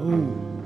coming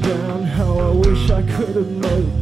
down How I wish I could have melted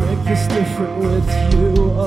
Make this different with you.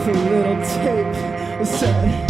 every little tape said,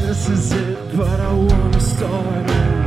This is it, but I wanna start over.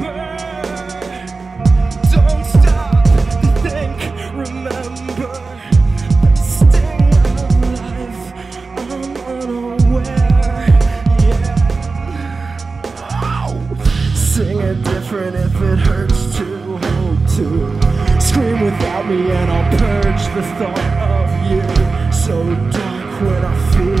when I feel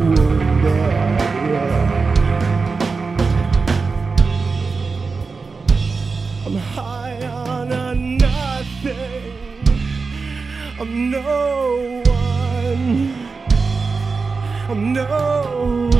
I'm wounded. I'm high on a nothing. I'm no one. I'm no one.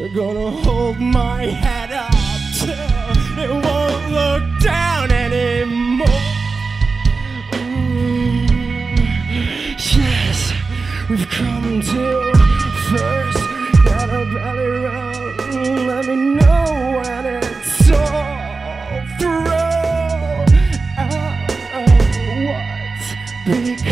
They're gonna hold my head up.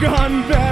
gone back.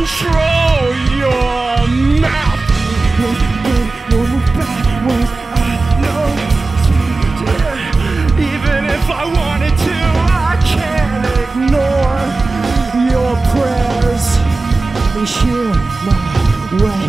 control your mouth. Move backwards, I know. Even if I wanted to, I can't ignore your prayers. and Hear my way.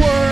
world.